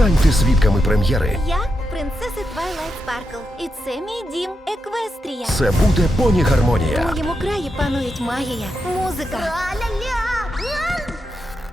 Станьте свідками прем'єри. Я принцеса Твайлайт Спаркл. І це мій дім Еквестрія. Це буде поні В гармонія. моєму краї панують магія, музика.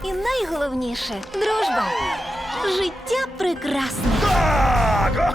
І найголовніше дружба. Життя прекрасне.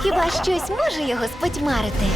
Хіба щось може його спотьмарити?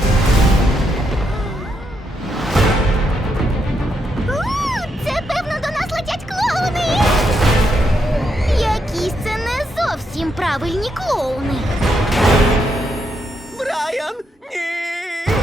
Правильні клоуни. Брайан, ні!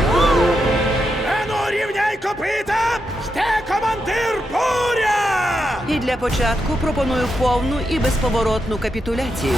Ану, рівняй копита! Йде командир буря! І для початку пропоную повну і безповоротну капітуляцію.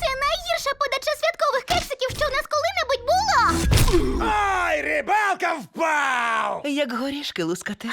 Це найгірша подача святкових кексиків, що в нас коли-небудь була. Ай, рибалка впав! Як горішки лускати.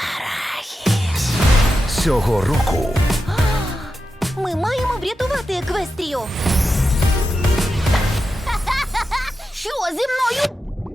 Цього року Еквестрію. Що зі мною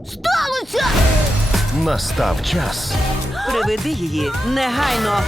сталося? настав час Приведи її негайно.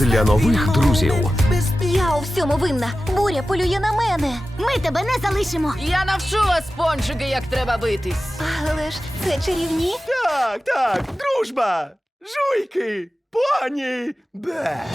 для нових друзів. Я у всьому винна. Буря полює на мене. Ми тебе не залишимо. Я навчу вас, пончики, як треба битись. Але ж це чарівні. Так, так, дружба! Жуйки! Поні! Бе!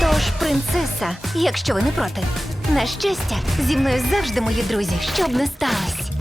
Тож, принцеса, якщо ви не проти. На щастя, зі мною завжди мої друзі, що б не сталося.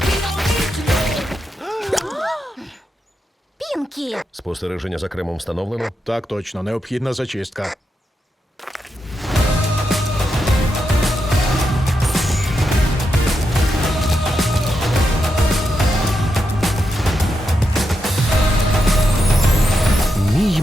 Пінкі! Спостереження за Кремом встановлено. Так точно, необхідна зачистка.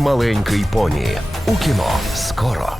Маленький поні. У кіно скоро.